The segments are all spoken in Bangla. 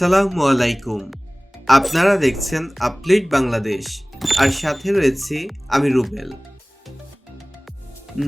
আসসালামু আলাইকুম। আপনারা দেখছেন আপডেট বাংলাদেশ। আর সাথে রয়েছে আমি রুবেল।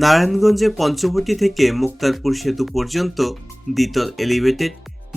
নারায়ণগঞ্জে পঞ্চবটি থেকে মুক্তারপুর সেতু পর্যন্ত দ্বিতল এলিভেটেড,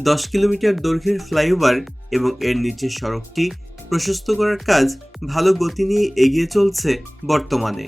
দশ কিলোমিটার দৈর্ঘ্যের ফ্লাইওভার এবং এর নিচের সড়কটি প্রশস্ত করার কাজ ভালো গতি নিয়ে এগিয়ে চলছে বর্তমানে।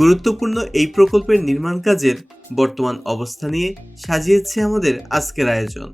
গুরুত্বপূর্ণ এই প্রকল্পের নির্মাণ কাজের বর্তমান অবস্থা নিয়ে সাজিয়েছে আমাদের আজকের আয়োজন।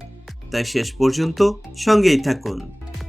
তাই শেষ পর্যন্ত সঙ্গেই থাকুন।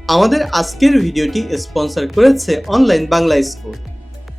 আমাদের আজকের ভিডিওটি স্পন্সর করেছে অনলাইন বাংলা স্কুল।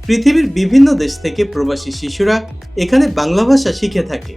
পৃথিবীর বিভিন্ন দেশ থেকে প্রবাসী শিশুরা এখানে বাংলা ভাষা শিখে থাকে।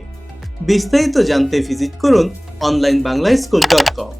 বিস্তারিত জানতে ভিজিট করুন online Bangla school dot com.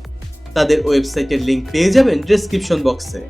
তাদের ওয়েবসাইটের লিঙ্ক পেয়ে যাবেন ডেসক্রিপশন বক্সে।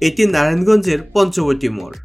এটি নারায়ণগঞ্জের পঞ্চবটি মোড়।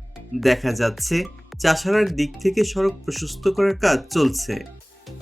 দেখা যাচ্ছে চাষারার দিক থেকে সড়ক প্রশস্ত করার কাজ চলছে।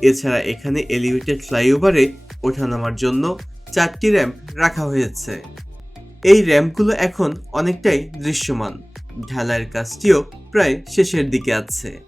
এছাড়া এখানে এলিভেটেড ফ্লাইওভারে ওঠানামার জন্য চারটি র্যাম্প রাখা হয়েছে। এই র্যাম্পগুলো এখন অনেকটাই দৃশ্যমান। ঢালাইয়ের কাজটিও প্রায় শেষের দিকে আছে।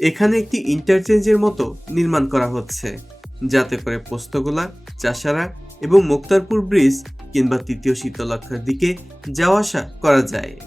এখানে একটি ইন্টারচেঞ্জের মতো নির্মাণ করা হচ্ছে, যাতে করে পোস্তগোলা, চাষারা এবং মুক্তারপুর ব্রিজ কিংবা তৃতীয় শীতলক্ষার দিকে যাওয়া আসা করা যায়।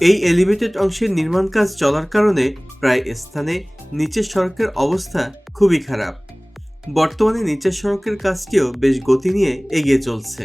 এই এলিভেটেড অংশের নির্মাণ কাজ চলার কারণে প্রায় স্থানে নিচের সড়কের অবস্থা খুবই খারাপ। বর্তমানে নিচের সড়কের কাজটিও বেশ গতি নিয়ে এগিয়ে চলছে।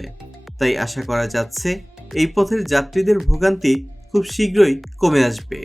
তাই আশা করা যাচ্ছে, এই পথের যাত্রীদের ভোগান্তি খুব শীঘ্রই কমে আসবে।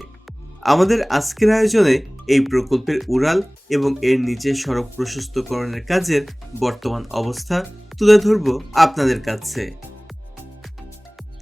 আমাদের আজকের আয়োজনে এই প্রকল্পের উড়াল এবং এর নিচের সড়ক প্রশস্তকরণের কাজের বর্তমান অবস্থা তুলে ধরব আপনাদের কাছে।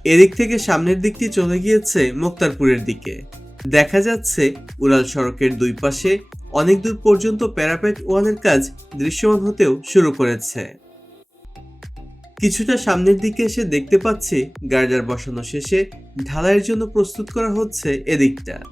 এদিক থেকে সামনের দিকটি চলে গিয়েছে মুক্তারপুরের দিকে। দেখা যাচ্ছে উড়াল সড়কের দুই পাশে অনেক দূর পর্যন্ত প্যারাপেট ওয়ালের কাজ দৃশ্যমান হতেও শুরু করেছে। কিছুটা সামনের দিকে এসে দেখতে পাচ্ছি গার্ডার বসানো শেষে ঢালাইয়ের জন্য প্রস্তুত করা হচ্ছে এদিকটা।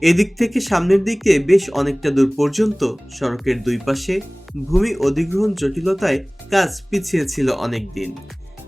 এদিক থেকে সামনের দিকে বেশ অনেকটা দূর পর্যন্ত সড়কের দুই পাশে ভূমি অধিগ্রহণ জটিলতায় কাজ পিছিয়ে ছিল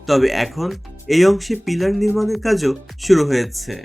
তবে এখন এই অংশে পিলার নির্মাণের কাজও শুরু হয়েছে।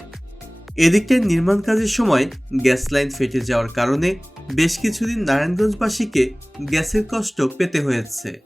এদিকটার নির্মাণ কাজের সময় গ্যাস লাইন ফেটে যাওয়ার কারণে বেশ কিছুদিন নারায়ণগঞ্জবাসীকে গ্যাসের কষ্ট পেতে হয়েছে।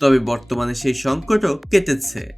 তবে বর্তমানে সেই সংকটও কেটেছে।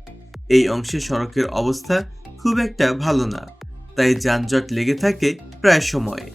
এই অংশে সড়কের অবস্থা খুব একটা ভালো না, তাই যানজট লেগে থাকে প্রায় সময়।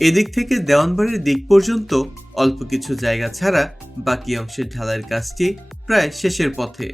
এদিক থেকে দেওয়ানবাড়ির দিক পর্যন্ত অল্প কিছু জায়গা ছাড়া বাকি অংশের ঢালাইয়ের কাজটি প্রায় শেষের পথে।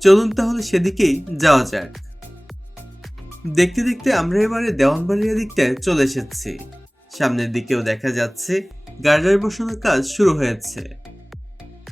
চলুন তাহলে সেদিকেই যাওয়া যাক। দেখতে দেখতে আমরা এবারে দেওয়ানবাড়িয়া দিকটায় চলে এসেছি। সামনের দিকেও দেখা যাচ্ছে গার্ডার বসানোর কাজ শুরু হয়েছে।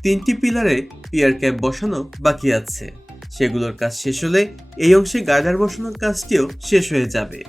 তিনটি পিলারে পিয়ার ক্যাপ বসানো বাকি আছে। সেগুলোর কাজ শেষ হলে এই অংশে গার্ডার বসানোর কাজটিও শেষ হয়ে যাবে।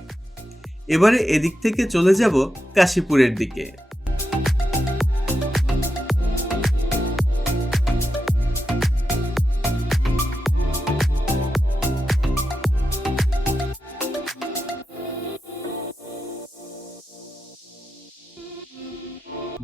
এবারে এদিক থেকে চলে যাব কাশীপুরের দিকে।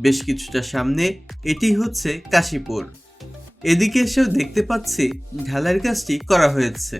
বেশ কিছুটা সামনে, এটি হচ্ছে কাশীপুর। এদিকে এসেও দেখতে পাচ্ছি ঢালাইয়ের কাজটি করা হয়েছে।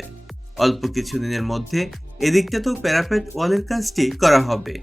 অল্প কিছুদিনের মধ্যে এদিকটাতেও প্যারাপেট ওয়ালের কাজটি করা হবে।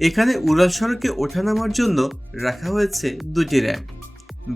এখানে উড়াল সড়কে ওঠানামার জন্য রাখা হয়েছে দুটি র্যাম্প।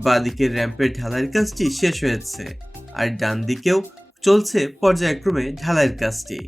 বাঁদিকের র্যাম্পের ঢালাইয়ের কাজটি শেষ হয়েছে আর ডান দিকেও চলছে পর্যায়ক্রমে ঢালাইয়ের কাজটি।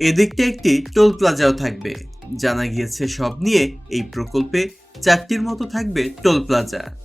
এদিকটা একটি টোল প্লাজাও থাকবে। জানা গিয়েছে সব নিয়ে এই প্রকল্পে চারটির মতো থাকবে টোল প্লাজা।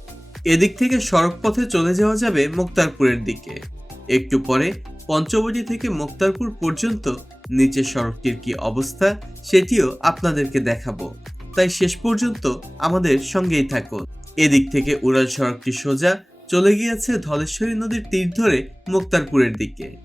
এদিক থেকে সড়ক পথে চলে যাওয়া যাবে মুক্তারপুরের দিকে। একটু পরে পঞ্চবটি থেকে মুক্তারপুর পর্যন্ত নিচে সড়কটির কি অবস্থা সেটিও আপনাদেরকে দেখাবো। তাই শেষ পর্যন্ত আমাদের সঙ্গেই থাকুন। এদিক থেকে উড়াল সড়কটি সোজা চলে গিয়েছে ধলেশ্বরী নদীর তীর ধরে মুক্তারপুরের দিকে।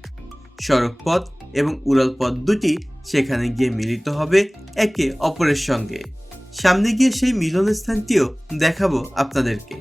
সড়ক পথ এবং উড়াল পথ দুটি সেখানে গিয়ে মিলিত হবে একে অপরের সঙ্গে। সামনে গিয়ে সেই মিলন স্থানটিও দেখাবো আপনাদেরকে।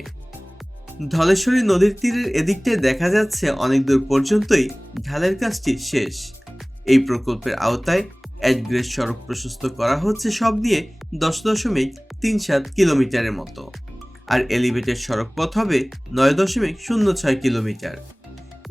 ধলেশ্বরী নদীর তীরের এদিকটায় দেখা যাচ্ছে অনেক দূর পর্যন্তই ঢালের কাজটি শেষ। এই প্রকল্পের আওতায় অ্যাডগ্রেড সড়ক প্রশস্ত করা হচ্ছে সব নিয়ে দশ দশমিক তিন সাত কিলোমিটারের মতো। আর এলিভেটেড সড়ক পথ হবে নয় দশমিক শূন্য ছয় কিলোমিটার।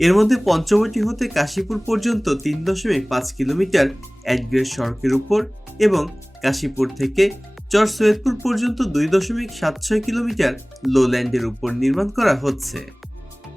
এর মধ্যে পঞ্চবটি হতে কাশীপুর পর্যন্ত তিন দশমিক পাঁচ কিলোমিটার, অ্যাডগ্রেস সড়কের উপর এবং কাশীপুর থেকে চর সৈয়দপুর পর্যন্ত দুই দশমিক সাত ছয় কিলোমিটার লোল্যান্ডের উপর নির্মাণ করা হচ্ছে।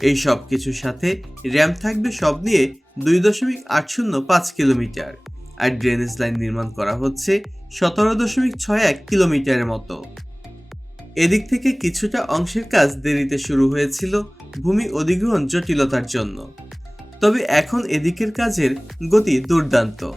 এই সব কিছুর সাথে র্যাম থাকবে সব নিয়ে দুই দশমিক আট শূন্য পাঁচ কিলোমিটার আর ড্রেনেজ লাইন নির্মাণ করা হচ্ছে সতেরো দশমিক ছয় এক কিলোমিটারের মতো। এদিক থেকে কিছুটা অংশের কাজ দেরিতে শুরু হয়েছিল ভূমি অধিগ্রহণ জটিলতার জন্য। তবে এখন এদিকের কাজের গতি দুর্দান্ত।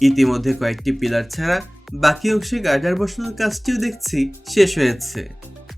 ইতিমধ্যে কয়েকটি পিলার ছাড়া বাকি অংশে গার্ডার বসানোর কাজটিও দেখছি শেষ হয়েছে।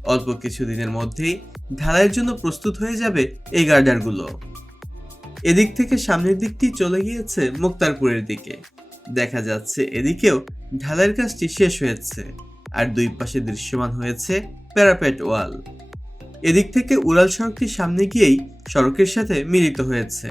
অল্প কিছুদিনের মধ্যেই ঢালাইয়ের জন্য প্রস্তুত হয়ে যাবে এই গার্ডারগুলো। এদিক থেকে সামনের দিকটি চলে গিয়েছে মুক্তারপুরের দিকে। দেখা যাচ্ছে এদিকেও ঢালাইয়ের কাজটি শেষ হয়েছে। আর দুই পাশে দৃশ্যমান হয়েছে প্যারাপেট ওয়াল। এদিক থেকে উড়াল সড়কটি সামনে গিয়েই সড়কের সাথে মিলিত হয়েছে।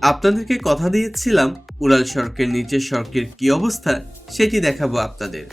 আপনাদেরকে কথা দিয়েছিলাম, উড়াল সড়কের নিচের সড়কের কি অবস্থা সেটি দেখাবো আপনাদের।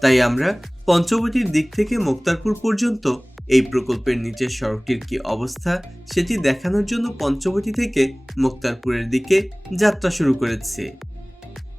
তাই আমরা পঞ্চবটির দিক থেকে মুক্তারপুর পর্যন্ত এই প্রকল্পের নিচের সড়কটির কি অবস্থা সেটি দেখানোর জন্য পঞ্চবটি থেকে মুক্তারপুরের দিকে যাত্রা শুরু করেছি।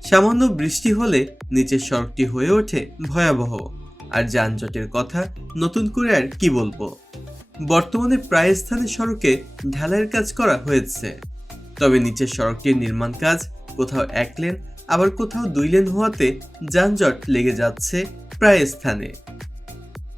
সামান্য বৃষ্টি হলে নিচের সড়কটি হয়ে ওঠে ভয়াবহ। আর যানজটের কথা নতুন করে আর কি বলব? বর্তমানে প্রায় স্থানে সড়কে ঢালাইয়ের কাজ করা হয়েছে। তবে নিচের সড়কটির নির্মাণ কাজ কোথাও এক লেন, আবার কোথাও দুই লেন হওয়াতে যানজট লেগে যাচ্ছে প্রায় স্থানে।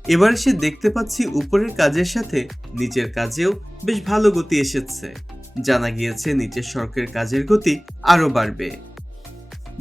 এবার সে দেখতে পাচ্ছি উপরের কাজের সাথে নিচের কাজেও বেশ ভালো গতি এসেছে। জানা গিয়েছে, নিচের সড়কের কাজের গতি আরও বাড়বে।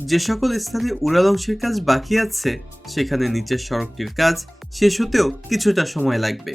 যে সকল স্থানে উড়াল অংশের কাজ বাকি আছে, সেখানে নিচের সড়কটির কাজ শেষ হতেও কিছুটা সময় লাগবে।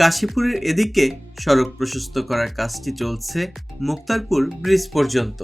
কাশীপুরের এদিকে সড়ক প্রশস্ত করার কাজটি চলছে মুক্তারপুর ব্রিজ পর্যন্ত।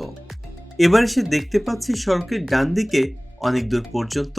এবার এসে দেখতে পাচ্ছি সড়কের ডান দিকে অনেক দূর পর্যন্ত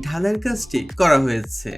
ঢালাইয়ের কাজটি করা হয়েছে।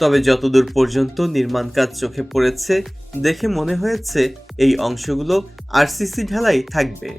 তবে যতদূর পর্যন্ত নির্মাণ কাজ চোখে পড়েছে, দেখে মনে হয়েছে এই অংশগুলো আরসিসি ঢালাই থাকবে।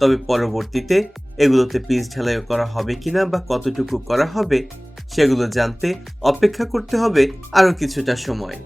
তবে পরবর্তীতে এগুলোতে পিচ ঢালাইও করা হবে কিনা বা কতটুকু করা হবে, সেগুলো জানতে অপেক্ষা করতে হবে আরও কিছুটা সময়।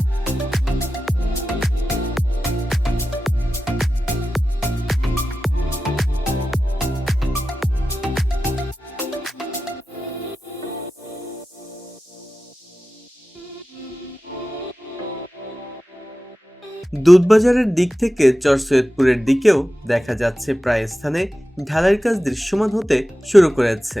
দুধবাজারের দিক থেকে চর সৈয়দপুরের দিকেও দেখা যাচ্ছে প্রায় স্থানে ঢালাইয়ের কাজ দৃশ্যমান হতে শুরু করেছে।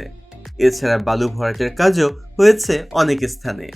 এছাড়া বালু ভরাটের কাজও হয়েছে অনেক স্থানে।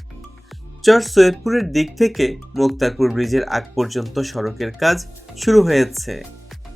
চর সৈয়দপুরের দিক থেকে মুক্তারপুর ব্রিজের আগ পর্যন্ত সড়কের কাজ শুরু হয়েছে।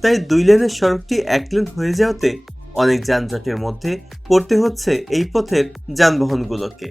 তাই দুই লেনের সড়কটি এক লেন হয়ে যাওয়াতে অনেক যানজটের মধ্যে পড়তে হচ্ছে এই পথের যানবাহনগুলোকে।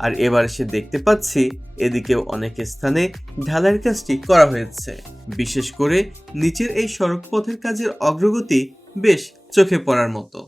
আর এবার সে দেখতে পাচ্ছি এদিকেও অনেক স্থানে ঢালাইয়ের কাজটি করা হয়েছে। বিশেষ করে নিচের এই সড়কপথের কাজের অগ্রগতি বেশ চোখে পড়ার মতো।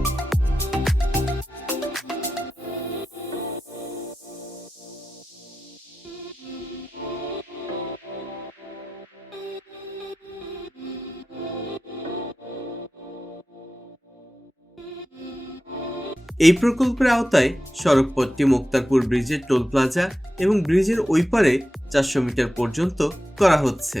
এই প্রকল্পের আওতায় সড়কপথটি মুক্তারপুর ব্রিজের টোল প্লাজা এবং ব্রিজের ওই পারে চারশো মিটার পর্যন্ত করা হচ্ছে,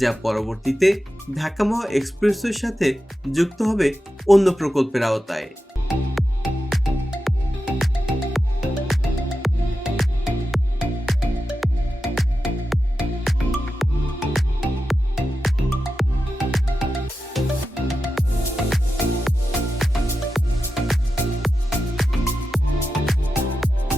যা পরবর্তীতে ঢাকা মহা এক্সপ্রেসওয়ের সাথে যুক্ত হবে অন্য প্রকল্পের আওতায়।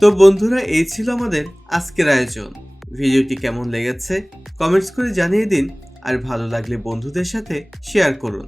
তো বন্ধুরা, এই ছিল আমাদের আজকের আয়োজন। ভিডিওটি কেমন লেগেছে কমেন্টস করে জানিয়ে দিন আর ভালো লাগলে বন্ধুদের সাথে শেয়ার করুন।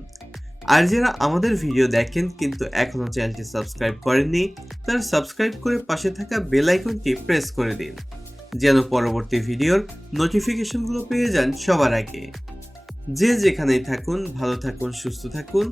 আর যারা আমাদের ভিডিও দেখেন কিন্তু এখনও চ্যানেলটি সাবস্ক্রাইব করেননি, তারা সাবস্ক্রাইব করে পাশে থাকা বেল আইকনটি প্রেস করে দিন, যেন পরবর্তী ভিডিওর নোটিফিকেশনগুলো পেয়ে যান সবার আগে। যে যেখানেই থাকুন, ভালো থাকুন, সুস্থ থাকুন।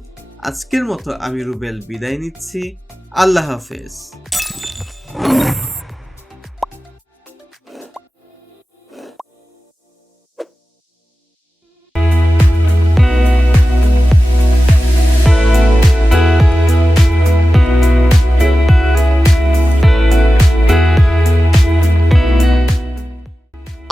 আজকের মতো আমি রুবেল বিদায় নিচ্ছি। আল্লাহ হাফেজ।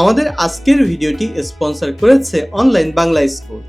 আমাদের আজকের ভিডিওটি স্পন্সর করেছে অনলাইন বাংলা স্কুল।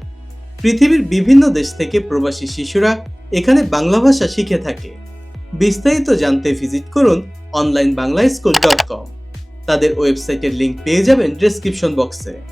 পৃথিবীর বিভিন্ন দেশ থেকে প্রবাসী শিশুরা এখানে বাংলা ভাষা শিখে থাকে। বিস্তারিত জানতে ভিজিট করুন online Bangla school dot com. তাদের ওয়েবসাইটের লিঙ্ক পেয়ে যাবেন ডেসক্রিপশন বক্সে।